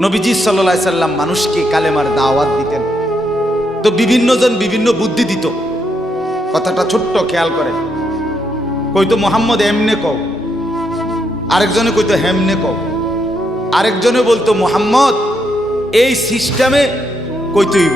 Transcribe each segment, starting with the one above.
নবীজি সাল্লা সাল্লাম মানুষকে কালেমার দাওয়াত দিতেন। তো বিভিন্নজন বিভিন্ন বুদ্ধি দিত। কথাটা ছোট্ট খেয়াল করেন। কইতো মোহাম্মদ এমনে কও। আরেকজনে কইতো হেমনে কও। আরেকজনে বলতো, মোহাম্মদ, এই সিস্টেমে কইতইব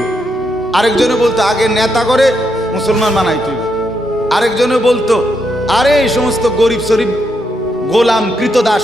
আরেকজনে বলতো, আগে নেতা করে মুসলমান বানাইতইব আরেকজনে বলতো, আরে এই সমস্ত গরিব শরীফ গোলাম কৃতদাস,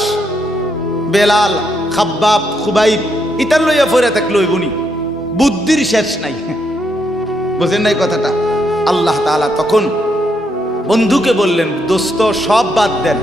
বেলাল খাব্বাব, খুবাইব, ইতার লইয়া ফইরা থাক লইবনি। বুদ্ধির শেষ নাই। বুঝেন নাই কথাটা? আল্লাহ তাআলা তখন বন্ধুকে বললেন, দোস্ত, সব বাদ দেন।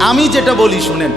আমি যেটা বলি শুনেন।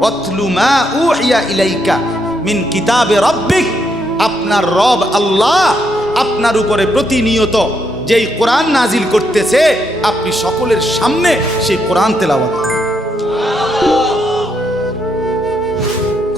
অতলু মা উহিয়া ইলাইকা মিন কিতাবে রব্বিক। আপনার রব আল্লাহ, আপনার উপরে প্রতিনিয়ত যেই কোরআন নাজিল করতেছে, আপনি সকলের সামনে সেই কোরআন তেলাওয়াত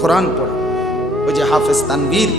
কোরআন পড়ে। ওই যে হাফেজ তানভীর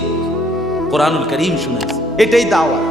কোরআনুল করিম শুনেছে। এটাই দাওয়াত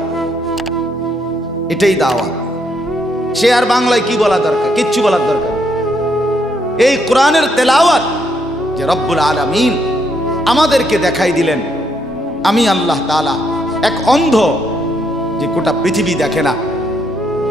এটাই দাওয়াত সে আর বাংলায় কি বলা দরকার? কিচ্ছু বলার দরকার এই কোরআনের তেলাওয়াত যে রব্বুল আলামিন আমাদেরকে দেখাই দিলেন, আমি আল্লাহ তাআলা, এক অন্ধ যে গোটা পৃথিবী দেখে না,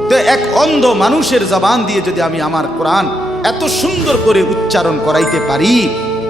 তো এক অন্ধ মানুষের জবান দিয়ে যদি আমি আমার কোরআন এত সুন্দর করে উচ্চারণ করাইতে পারি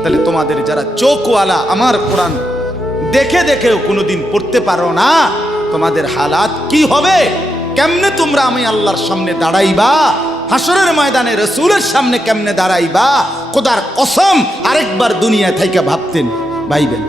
তাহলে তোমাদের যারা চোখওয়ালা, আমার কোরআন দেখে দেখেও কোনোদিন পড়তে পারো না, তোমাদের হালাত কি হবে? কেমনে তোমরা আমি আল্লাহর সামনে দাঁড়াইবা? হাসরের ময়দানে রসুলের সামনে কেমনে দাঁড়াইবা? খোদার কসম, আরেকবার দুনিয়া থেকে ভাবতেন, ভাইবেন।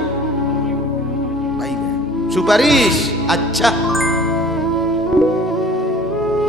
সুপারিশ? আচ্ছা।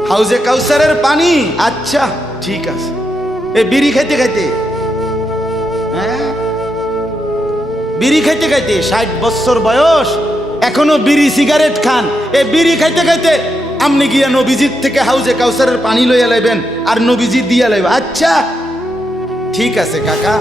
হাউজে কাউসারের পানি? আচ্ছা ঠিক আছে। এ বিড়ি খাইতে খাইতে। হ্যাঁ? বিড়ি খাইতে খাইতে ষাট বছর বয়স, এখনও বিড়ি সিগারেট খান। এ বিড়ি খাইতে খাইতে আপনি গিয়া নবীজির থেকে হাউজে কাউসারের পানি লইয়া লাইবেন, আর নবীজি দিয়া লাইবেন আচ্ছা ঠিক আছে কাকা,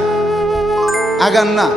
আগান না,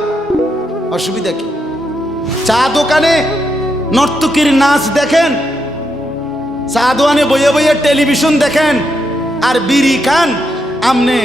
অসুবিধা কি? চা দোকানে নর্তকীর নাচ দেখেন, চা দোকানে বইয়ে বইয়ে টেলিভিশন দেখেন, আর বিড়ি খান, আমনে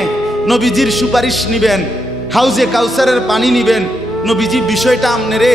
নবীজির সুপারিশ নিবেন, হাউজে কাউসারের পানি নিবেন নবীজি বিষয়টা আমনেরে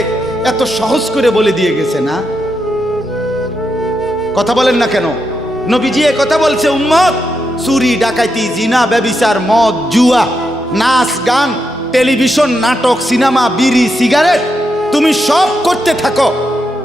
এত সহজ করে বলে দিয়ে গেছে না? কথা বলেন না কেন? নবীজি এ কথা বলছে, উম্মত, চুরি ডাকাইতি জিনা, ব্যবিচার, মদ, জুয়া, নাচ, গান, টেলিভিশন, নাটক, সিনেমা, বিড়ি, সিগারেট, তুমি সব করতে থাকো।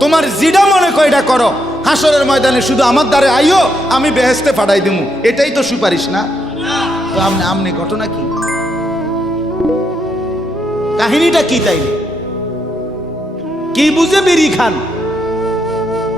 তোমার জিডা মনে কয়টা করো? হাসরের ময়দানে শুধু আমার দ্বারে আইও আমি বেহেস্তে ফাটাই দিমু। এটাই তো সুপারিশ না? তো আমনে ঘটনা কি? কাহিনীটা কি তাইলে? কি বুঝে বিড়ি খান?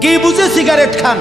কি বুঝে সিগারেট খান?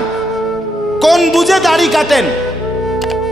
কোন বুঝে দাড়ি কাটেন?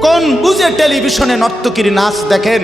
কোন বুঝে টেলিভিশনে নর্তকীর নাচ দেখেন?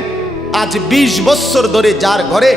আজ ২০ বছর ধরে যার ঘরে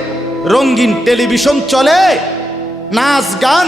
রঙিন টেলিভিশন চলে, নাচ, গান,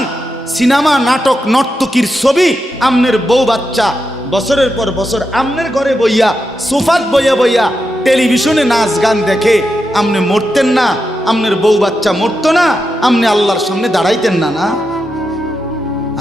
সিনেমা, নাটক, নর্তকীর ছবি, আমনের বউ বাচ্চা, বছরের পর বছর আমনের ঘরে বইয়া, সোফাত বইয়া বইয়া টেলিভিশনে নাচ, গান দেখে আমনে মরতেন না, আমনের বউ বাচ্চা মরতো না, আমনে আল্লাহর সামনে দাঁড়াইতেন না না?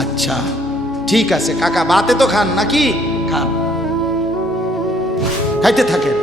আচ্ছা ঠিক আছে, কাকা বাতে তো খান, নাকি? খান। খাইতে থাকেন।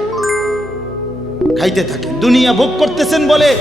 খাইতে থাকেন। দুনিয়া ভোগ করতেছেন বলে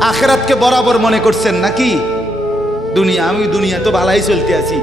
আখেরাতকে বরাবর মনে করছেন নাকি? দুনিয়া, আমি দুনিয়া তো ভালাই চলতে আছি।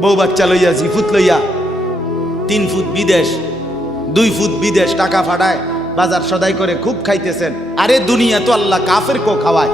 বউ বাচ্চা লইয়া ফুট লইয়া, তিন ফুট বিদেশ, দুই ফুট বিদেশ টাকা ফাটায়। বাজার সদাই করে খুব খাইতেছেন। আরে দুনিয়া তো আল্লাহ কাফের কেউ খাওয়ায়।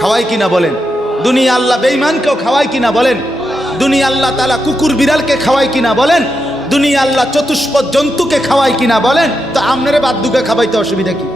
খাওয়ায় কিনা বলেন? দুনিয়া আল্লাহ বেইমানকেও খাওয়ায় কিনা বলেন? দুনিয়া আল্লাহ তালা কুকুর বিড়ালকে খাওয়ায় কিনা বলেন? দুনিয়া আল্লাহ চতুষ্পদ জন্তুকে খাওয়ায় কিনা বলেন? তো আপনারে বাদ্যুকে খাওয়াইতে অসুবিধা কি?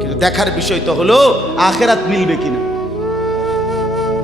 কিন্তু দেখার বিষয় তো হলো, আখেরাত মিলবে কিনা?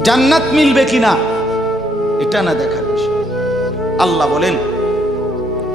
জান্নাত মিলবে কিনা? এটা না দেখার বিষয়। আল্লাহ বলেন,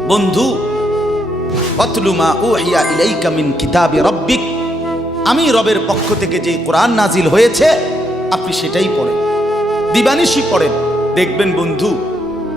বন্ধু মিন কিতাবে রব্বিক। আমি রবের পক্ষ থেকে যে কোরআন নাজিল হয়েছে, আপনি সেটাই পড়েন। দিবানিশি পড়েন। দেখবেন বন্ধু,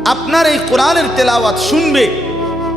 আপনার এই কোরআনের তেলাওয়াত শুনবে।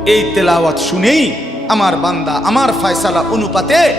এই তেলাওয়াত শুনেই আমার বান্দা আমার ফয়সালা অনুপাতে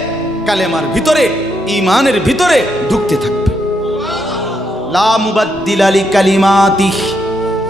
কালেমার ভিতরে ইমানের ভিতরে ঢুকতে থাকবে।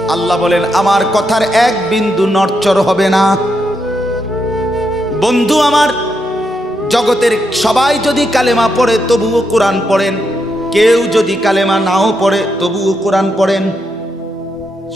আল্লাহ বলেন, আমার কথার এক বিন্দু নড়চড় হবে না। বন্ধু আমার, জগতের সবাই যদি কালেমা পড়ে, তবুও কোরআন পড়েন। কেউ যদি কালেমা নাও পড়ে, তবুও কোরআন পড়েন।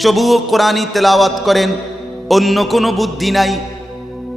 তবুও কোরআনই তেলাওয়াত করেন। অন্য কোনো বুদ্ধি নাই,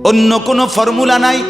অন্য কোনো ফর্মুলা নাই,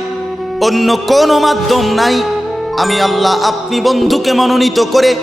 অন্য কোনো মাধ্যম নাই। আমি আল্লাহ আপনি বন্ধুকে মনোনীত করে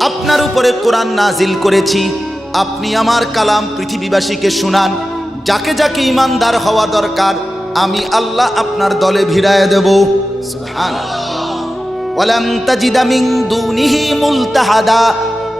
আপনার উপরে কোরআন নাজিল করেছি। আপনি আমার কালাম পৃথিবীবাসীকে শুনান। যাকে যাকে ইমানদার হওয়া দরকার আমি আল্লাহ আপনার দলে ভিড়ায় দেব।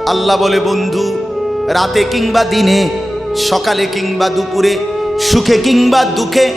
আল্লাহ বলে, বন্ধু, রাতে কিংবা দিনে, সকালে কিংবা দুপুরে, সুখে কিংবা দুঃখে,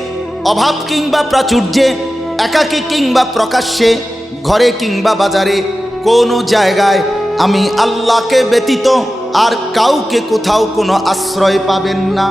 অভাব কিংবা প্রাচুর্যে, একাকী কিংবা প্রকাশ্যে, ঘরে কিংবা বাজারে, কোনো জায়গায় আমি আল্লাহকে ব্যতীত আর কাউকে কোথাও কোনো আশ্রয় পাবেন না।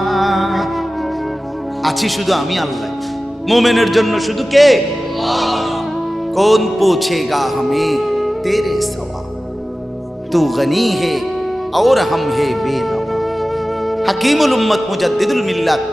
আছি শুধু আমি আল্লাহ। মোমেনের জন্য শুধু কে कौन पूछेगा हमें तेरे सवा तू गनी है और हम है बेनवा हकीमुल उम्मत मुजद्दिदुल मिल्लत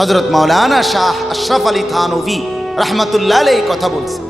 হজরত মাওলানা শাহ আশরাফ আলী থানভি রহমতুল্লাহ এই কথা বলছে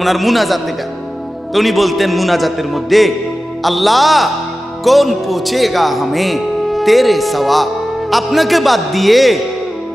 ওনার মুনাজাত এটা তো উনি বলতেন মুনাজাতের মধ্যে আল্লাহ কোন পৌঁছেগা হামে তেরে সওয়া আপনাকে বাদ দিয়ে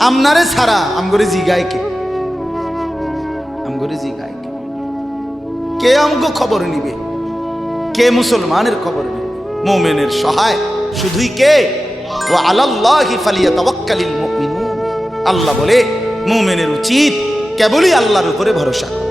আমনারে ছাড়া আমগরে জিগায় কে কে? খবর নিবে? কে মুসলমানের খবর মোমেনের সহায় শুধুই কে? ও আল্লাহ বলে, মুমিনের উচিত কেবলই আল্লাহর উপরে ভরসা করা।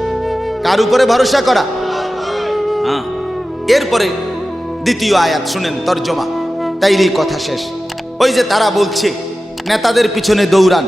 কার উপরে ভরসা করা? হ্যাঁ। এরপরে দ্বিতীয় আয়াত শুনেন, তর্জমা। তাইলেই কথা শেষ। ওই যে তারা বলছে, নেতাদের পিছনে দৌড়ান,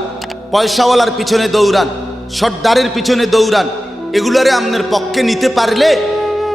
পয়সাওয়ালার পিছনে দৌড়ান সর্দারের পিছনে দৌড়ান। এগুলারে আপনার পক্ষে নিতে পারলে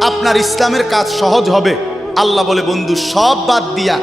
আপনার ইসলামের কাজ সহজ হবে। আল্লাহ বলে, বন্ধু, সব বাদ দিয়া।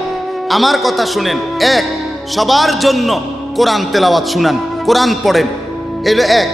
আমার কথা শুনেন। এক, সবার জন্য কোরআন তেলাওয়াত শুনান। কোরআন পড়েন। এলো এক।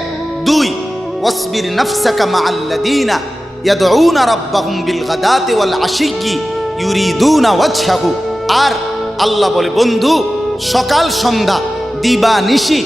দুই, ওয়াসবির নাফসাকা মা আল্লাদিনা ইয়াদউনা রাব্বাহুম বিল গাদাতি ওয়াল আশিকি ইউরিদুনা ওয়াজহাহু। আর আল্লাহ বলে, বন্ধু, সকাল সন্ধ্যা দিবা নিশি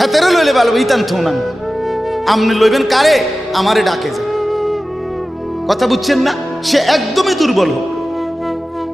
হেতেরে লইলে ভালো, ইতান থৌনান আপনি লইবেন কারে? আমারে ডাকে যে কথা বুঝছেন না? সে একদমই দুর্বল হোক।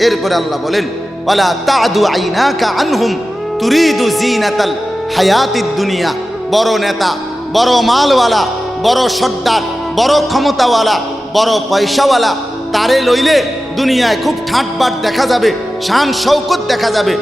এরপরে আল্লাহ বলেন, ওয়ালা তাদু আইনাকা আনহুম তুরিদু জিনাতাল হায়াতিদ দুনিয়া। বড় নেতা, বড় মালওয়ালা, বড় সর্দার, বড় ক্ষমতাওয়ালা, বড় পয়সাওয়ালা, তারে লইলে দুনিয়ায় খুব ঠাটবাট দেখা যাবে, শান শৌকত দেখা যাবে।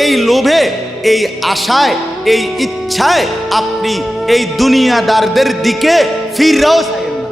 এই লোভে এই আশায়, এই ইচ্ছায় আপনি এই দুনিয়াদারদের দিকে না।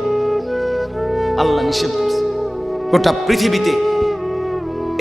আল্লাহ নিষেধ করছে। গোটা পৃথিবীতে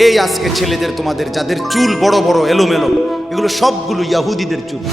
এই আজকে ছেলেদের, তোমাদের যাদের চুল বড় বড়, এলোমেলো, এগুলো সবগুলো ইয়াহুদিদের চুল।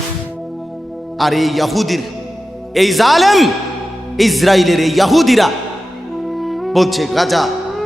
আর এই ইয়াহুদির, এই জালেম ইসরায়েলের এই ইয়াহুদিরা বলছে, গাজা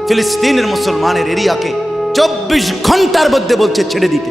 ফিলিস্তিনের মুসলমানের এরিয়াকে চব্বিশ ঘণ্টার মধ্যে বলছে ছেড়ে দিতে।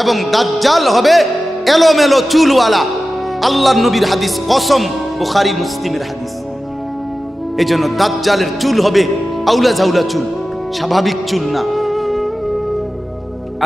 এবং দাজ্জাল হবে এলোমেলো চুলওয়ালা। আল্লাহ নবীর হাদিস কসম, বুখারি, মুসলিমের হাদিস। এই জন্য দাজ্জালের চুল হবে আউলা জাউলা চুল, স্বাভাবিক চুল না।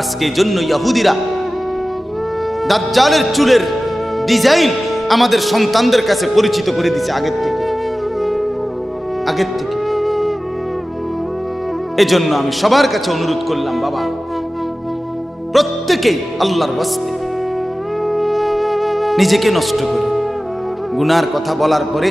আজকে জন্য ইয়াহুদিরা দাজ্জালের চুলের ডিজাইন আমাদের সন্তানদের কাছে পরিচিত করে দিছে আগের থেকে। আগের থেকে। এজন্য আমি সবার কাছে অনুরোধ করলাম, বাবা প্রত্যেকেই আল্লাহর বাস্তে নিজেকে নষ্ট করে। গুনার কথা বলার পরে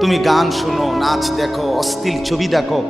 তুমি গান শুনো, নাচ দেখো, অশ্লীল ছবি দেখো,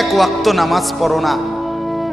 এক ওয়াক্ত নামাজ পড়ো না।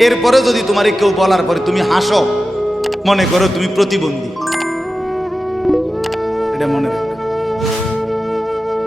এরপরে যদি তোমার কেউ বলার পরে তুমি হাসো, মনে করো তুমি প্রতিবন্ধী। এটা মনে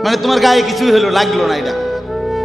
মানে তোমার গায়ে কিছুই হলো, লাগল না এটা।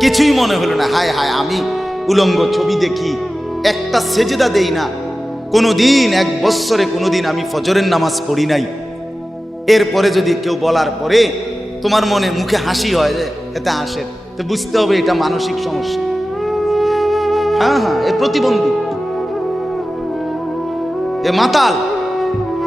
কিছুই মনে হলো না। হায় হায়, আমি উলঙ্গ ছবি দেখি, একটা সেজেদা দেই না। কোনোদিন, এক বৎসরে কোনোদিন আমি ফজরের নামাজ পড়ি নাই। এরপরে যদি কেউ বলার পরে তোমার মনে মুখে হাসি হয় যে এতে হাসে তো বুঝতে হবে এটা মানসিক সমস্যা। হ্যাঁ হ্যাঁ এ প্রতিবন্ধী। এ মাতাল।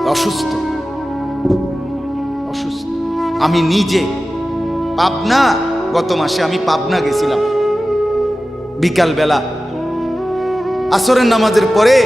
অসুস্থ। অসুস্থ। আমি নিজে। পাবনা, গত মাসে আমি পাবনা গেছিলাম। বিকালবেলা। আসরের নামাজের পরে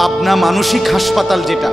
পাবনা মানসিক হাসপাতাল যেটা,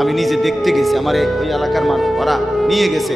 আমি নিজে দেখতে গেছি। আমার ওই এলাকার মানুষ, ওরা নিয়ে গেছে।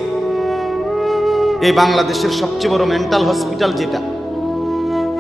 এই বাংলাদেশের সবচেয়ে বড় মেন্টাল হসপিটাল যেটা।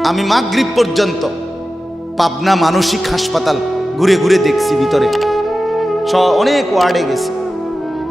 আমি মাগরিব পর্যন্ত পাবনা মানসিক হাসপাতাল ঘুরে ঘুরে দেখছি ভিতরে। স অনেক ওয়ার্ডে গেছি।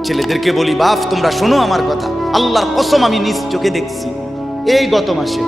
ছেলেদেরকে বলি বাপ তোমরা শোনো আমার কথা। আল্লাহর কসম, আমি নিজ চোখে দেখছি। এই গত মাসে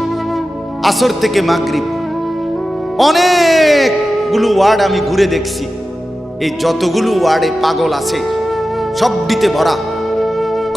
আসর থেকে মাগরিব। অনেকগুলো ওয়ার্ড আমি ঘুরে দেখছি, এই যতগুলো ওয়ার্ডে পাগল আছে, সবটিতে ভরা।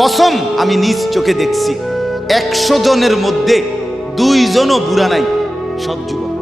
কসম আমি নিজ চোখে দেখছি, একশো জনের মধ্যে দুইজনও বুড়া নাই, সব যুবক।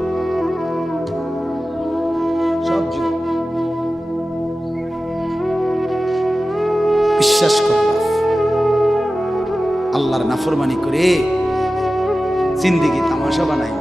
সব যুবক। বিশ্বাস কর আল্লাহর নাফরমানি করে জিন্দিগি তামাশা বানাই।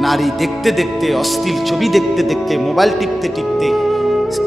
নারী দেখতে দেখতে অস্থির ছবি দেখতে দেখতে, মোবাইল টিপতে টিপতে,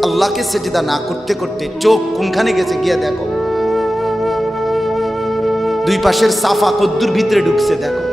আল্লাহকে সেজদা না করতে করতে চোখ কোনখানে গেছে গিয়ে দেখো। দুই পাশের সাফা কদ্দুর ভিতরে ঢুকছে দেখো।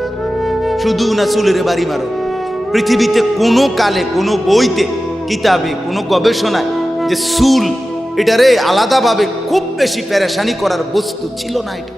শুধু না চুলের বাড়ি মারো। পৃথিবীতে কোনো কালে, কোনো বইতে, কিতাবে, কোনো গবেষণায় যে চুল এটারে আলাদাভাবে খুব বেশি পেরেশানি করার বস্তু ছিল না এটা।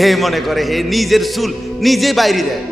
হে মনে করে, হে নিজের চুল নিজে বাইরে দেয়।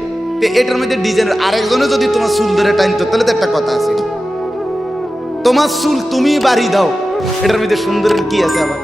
এটার মধ্যে ডিজাইনের আরেকজনে যদি তোমার চুল ধরে টাইনতো তাহলে তো একটা কথা আছে। তোমার চুল তুমি বাড়ি দাও। এটার মধ্যে সুন্দরের কি আছে আবার?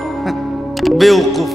বেউকুফ।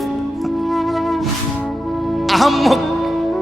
আহাম্মক,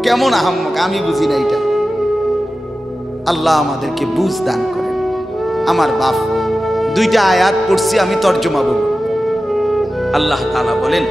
কেমন আহাম্মক? আমি বুঝি না এটা। আল্লাহ আমাদেরকে বুঝ দান করেন। আমার বাপ, দুইটা আয়াত পড়ছি, আমি তর্জমা বলব। আল্লাহ তাআলা বলেন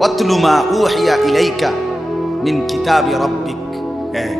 অতলুমা উহিয়া ইলাইকা মিন কিতাবি রাব্বিক। হ্যাঁ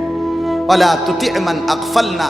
ওয়ালা তুতি' মান আগফালনা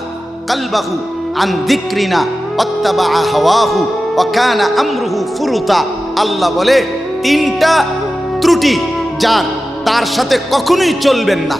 কলবাহু আন যিকরিনা ওয়াত্তাবা হাওয়াহু ওয়া কানা আমরুহু ফুরুতা আল্লাহ বলে, তিনটা ত্রুটি যার, তার সাথে কখনোই চলবেন না।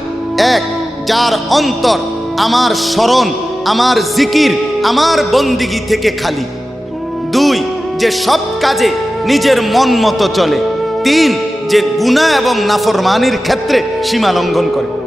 এক, যার অন্তর আমার স্মরণ, আমার জিকির, আমার বন্দিগি থেকে খালি। দুই, যে সব কাজে নিজের মন মতো চলে। তিন, যে গুণা এবং নাফরমানির ক্ষেত্রে সীমা লঙ্ঘন করে।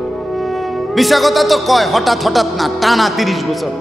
মিশা কথা তো কয়, হঠাৎ হঠাৎ না, টানা তিরিশ বছর।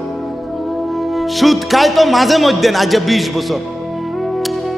সুদ খায় তো মাঝে মধ্যে না যে বিশ বছর।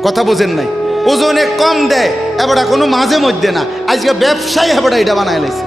কথা বোঝেন নাই। ওজনে কম দেয়, এবারে কোনো মাঝে মধ্যে না। আজকে ব্যবসায়ী হেবড়া এটা বানায় লাইছে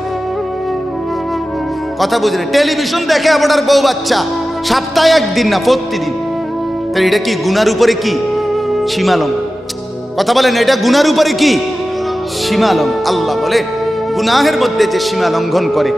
কথা বুঝেন টেলিভিশন দেখে আপনার বউ বাচ্চা। সপ্তাহে একদিন না, প্রতিদিন। তাহলে এটা কি, গুনার উপরে কি? সীমালম কথা বলেন এটা গুনার উপরে কি? সীমালম আল্লাহ বলে, গুনাহের মধ্যে যে সীমা লঙ্ঘন করে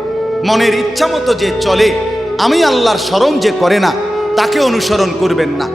মনের ইচ্ছা মতো যে চলে, আমি আল্লাহর স্মরণ যে করে না, তাকে অনুসরণ করবেন না।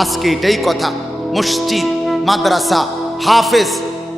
আজকে এটাই কথা। মসজিদ, মাদ্রাসা, হাফেজ,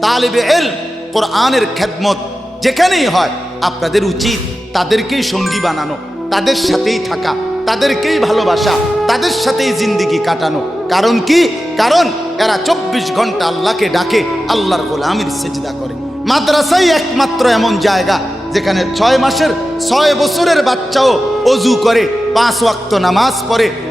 তালিবে এল কোরআনের খেদমত যেখানেই হয়, আপনাদের উচিত তাদেরকেই সঙ্গী বানানো, তাদের সাথেই থাকা, তাদেরকেই ভালোবাসা, তাদের সাথেই জিন্দিগি কাটানো। কারণ কি? কারণ এরা চব্বিশ ঘণ্টা আল্লাহকে ডাকে, আল্লাহর গোলামির সেজদা করে। মাদ্রাসাই একমাত্র এমন জায়গা যেখানে ছয় মাসের ছয় বছরের বাচ্চাও অজু করে, পাঁচ ওয়াক্ত নামাজ পড়ে,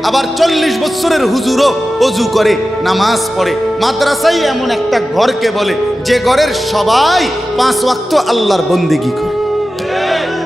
আবার চল্লিশ বছরের হুজুরও অজু করে, নামাজ পড়ে। মাদ্রাসাই এমন একটা ঘরকে বলে, যে ঘরের সবাই পাঁচ ওয়াক্ত আল্লাহর বন্দিগি করে।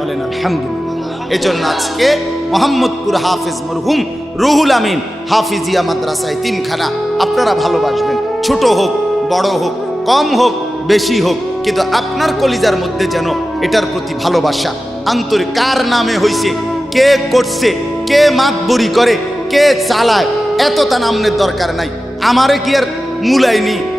বলেন, আলহামদুলিল্লাহ। এজন্য আজকে মোহাম্মদপুর হাফিজ মরহুম রুহুল আমিন হাফিজিয়া মাদ্রাসায় তিনখানা। আপনারা ভালোবাসবেন, ছোট হোক, বড় হোক, কম হোক, বেশি হোক কিন্তু আপনার কলিজার মধ্যে যেন এটার প্রতি ভালোবাসা। আন্তরিক কার নামে হইছে? কে করছে? কে মাতবরি করে? কে চালায়? এত তা নামনের দরকার নাই। আমারে কি আর মূলায়নি?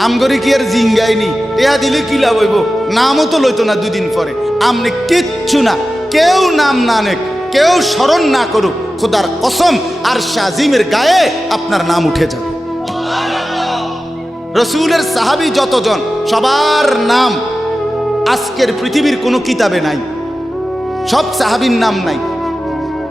আমগরে কি আর জিঙ্গাইনি টেয়া দিলে কি লাভ হইব? নামও তো লইতো না দুদিন পরে। আমনে কিচ্ছু না। কেউ নাম না নেক। কেউ স্মরণ না করুক। খোদার কসম আর শাজিমের গায়ে আপনার নাম উঠে যাবে। রসুলের সাহাবি যতজন সবার নাম আজকের পৃথিবীর কোনো কিতাবে নাই। সব সাহাবির নাম নাই।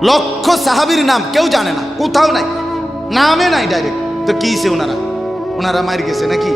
লক্ষ সাহাবির নাম, কেউ জানে না, কোথাও নাই। নামে নাই ডাইরেক্ট তো কিছে ওনারা? ওনারা মার গেছে নাকি?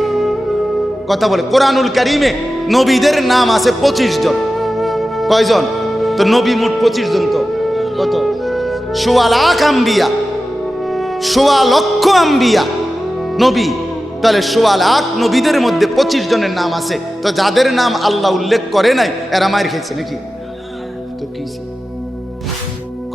কথা বলে, কোরআনুল কারিমে নবীদের নাম আছে পঁচিশ জন। কয়জন? তো নবী মোট পঁচিশ জন তো। কত? সোয়া লাখ আম্বিয়া। সোয়া লক্ষ আম্বিয়া। নবী। তাহলে সোয়া লাখ নবীদের মধ্যে পঁচিশ জনের নাম আছে। তো যাদের নাম আল্লাহ উল্লেখ করে নাই, এরা মায়ের খেয়েছে নাকি? তো কি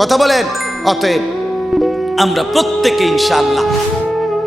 কথা বলেন, অতএব আমরা প্রত্যেকে ইনশাআল্লাহ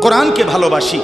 কোরআনকে ভালোবাসি,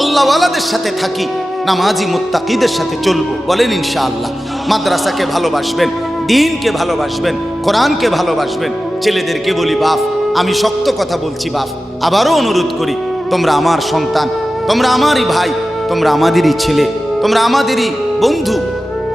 আল্লাহওয়ালাদের সাথে থাকি, নামাজি মুত্তাকিদের সাথে চলবো, বলেন ইনশাআল্লাহ। মাদ্রাসাকে ভালোবাসবেন, দিনকে ভালোবাসবেন, কোরআনকে ভালোবাসবেন, ছেলেদেরকে বলি, বাপ, আমি শক্ত কথা বলছি, বাপ, আবারও অনুরোধ করি, তোমরা আমার সন্তান তোমরা আমারই ভাই, তোমরা আমাদেরই ছেলে, তোমরা আমাদেরই বন্ধু।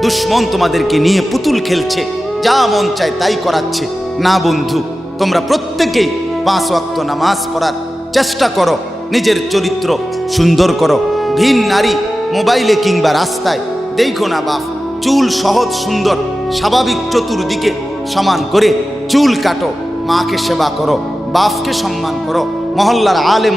দুশ্মন তোমাদেরকে নিয়ে পুতুল খেলছে, যা মন চায় তাই করাচ্ছে। না বন্ধু, তোমরা প্রত্যেকেই পাঁচ ওয়াক্ত নামাজ পড়ার চেষ্টা করো, নিজের চরিত্র সুন্দর করো। ভিন নারী মোবাইলে কিংবা রাস্তায়, দেখো না বাপ, চুল সহজ সুন্দর, স্বাভাবিক চতুর্দিকে সমান করে চুল কাটো, মাকে সেবা করো, বাপকে সম্মান করো। মহল্লার আলেম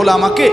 ওলামাকে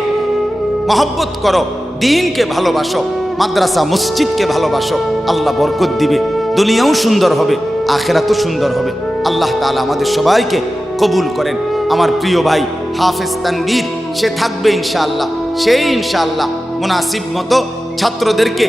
মহব্বত করো, দিনকে ভালোবাসো, মাদ্রাসা, মসজিদকে ভালোবাসো। আল্লাহ বরকত দিবে, দুনিয়াও সুন্দর হবে, আখেরাতও সুন্দর হবে। আল্লাহ তাআলা আমাদের সবাইকে কবুল করেন। আমার প্রিয় ভাই হাফেজ তানবীর সে থাকবে ইনশাআল্লাহ সেই ইনশাআল্লাহ মুনাসিব মতো ছাত্রদেরকে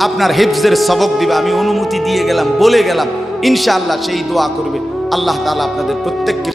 আপনার হেফজের সবক দিবে। আমি অনুমতি দিয়ে গেলাম, বলে গেলাম, ইনশাআল্লাহ সেই দোয়া করবে। আল্লাহ তাআলা আপনাদের প্রত্যেককে